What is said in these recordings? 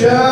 tchau.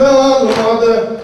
kalmadı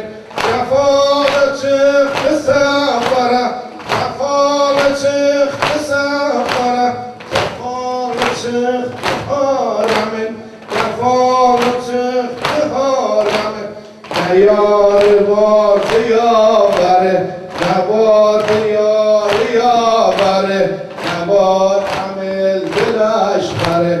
دلش پره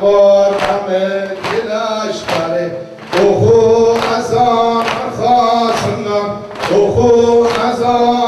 هوار غم دلش پره بخو از آن خواستم بخو از آن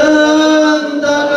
Başında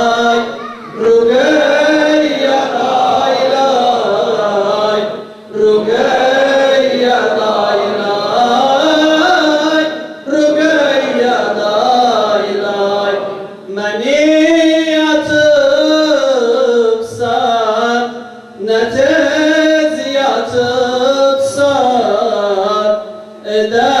sünnete ziyatıp sar eder.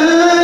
Ooh.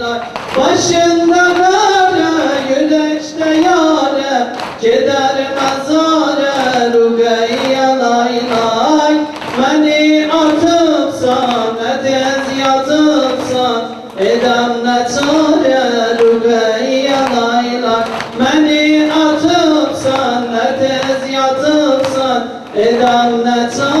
So.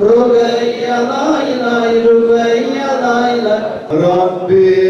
Rubeyye la ilahe Rubeyye la Rabbi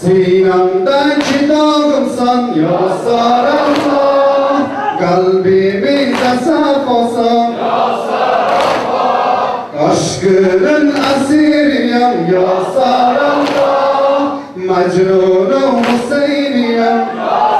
Sinemdeki dağımsan ya sarılma Kalbimizde saf olsan ya sarılma Aşkının mecnun Hüseyin'im Ya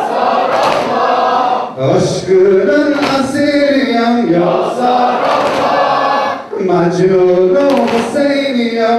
Sarallah Aşkının asiriyim Ya Sarallah Mecnun Hüseyin'im Ya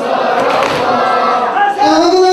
Sarallah Ağla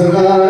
Azhar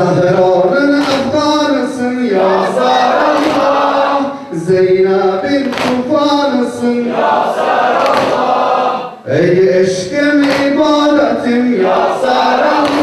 Zahra'nın efkarısın ya Zarallah Zeynep'in tufanısın ya Zarallah Ey eşkim ibadetim ya Zarallah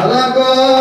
Alagor.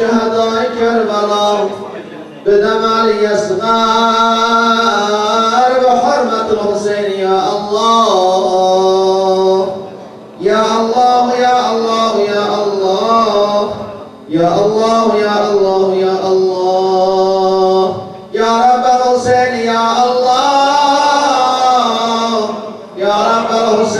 شهداء كربلاء بدم علي يصغى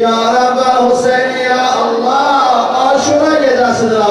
Ya Rabbi Hüseyin ya Allah aşura gecesine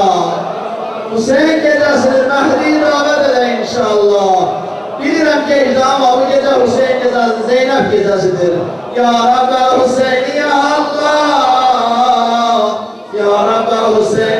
Hüseyin gecesini Mehdi'yi davet ede inşallah. Bilirim ki işte ama bu gece Hüseyin gecesi Zeynep gecesidir. Ya Rabbi Hüseyin ya Allah Ya Rabbi Hüseyin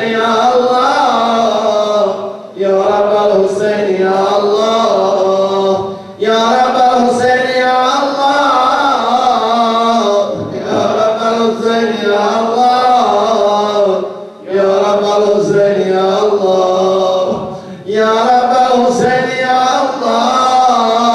Ya Rabbel Zel Ya Allah.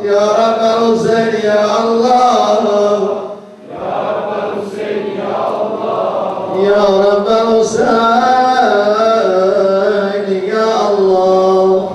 Ya Rabbel Zel Ya Allah. Ya Rabbel Zel Ya Allah. Ya Rabbel Zel Ya Allah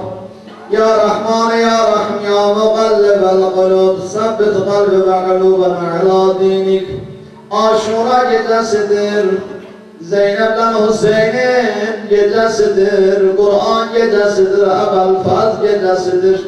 Ya Rahman Ya Rahim Ya Mugallib al-Qulub Sabbit qalbi ma'luban ala dinik. Aşura gecesidir. Zeynep'le Hüseyin'in gecesidir Kur'an gecesidir Ebel Faz gecesidir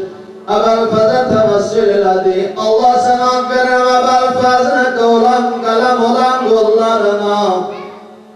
Ebel Faz'a tevessül eledi Allah sana verir Ebel Faz'ını kavlan kalem olan kullarına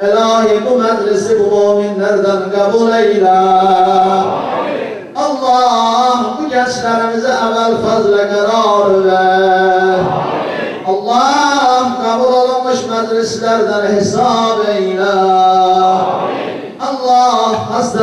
İlahi bu meclisi bu müminlerden kabul eyle. Allah bu gençlerimize evvel fazla karar ver. Allah kabul olunmuş meclislerden hesap eyle.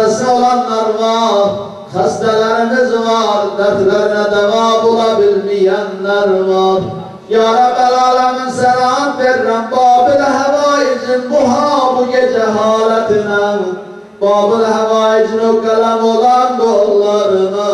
Hastası olanlar var. Hastalarımız var, dertlerine deva bulabilmeyenler var. Ya Rabbel Alemin selam verrem Babil hevaicin bu ha bu gece haletine Babil hevaicin o kalem olan kollarına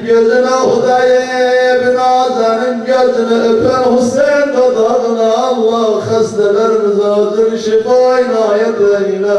Gözüne Hudayb Nazan'ın gözünü öpen Hüseyin dudağına Allah hastalarımıza acil şifa inayet eyle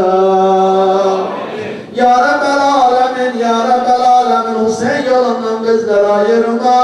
Ya Rabbel Alemin Ya Rabbel Alemin Hüseyin yolundan bizleri ayırma.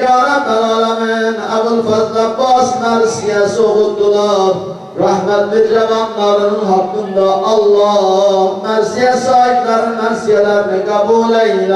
Ya Rabbel Alemin Ebul Fazl Abbas Mersi'ye soğuttular Rahmetli cevanlarının hakkında Allah Mersiye sahiplerin mersiyelerini kabul eyle.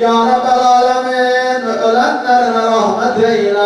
Ya Rabbel Alemin ölenlerine rahmet eyle.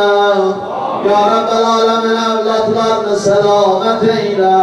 Ya Rabbel Alemin evlatlarını selamet eyle.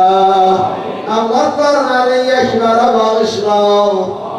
Evlatlarını Ali Ekber'e bağışla.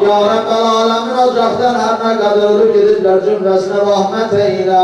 Ya Rabbel Alemin ocaktan her ne kadar ölüp gidipler cümlesine rahmet eyle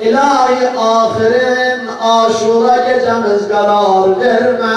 İlahi ahirin aşura gecemiz karar verme.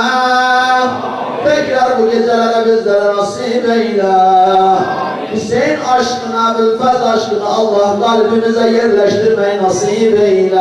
Tekrar bu gecelere bizlere nasip eyle. Hüseyin aşkına, Bülfez aşkına Allah kalbimize yerleştirmeyi nasip eyle.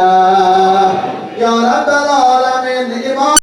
Ya Rabbel Alemin İmam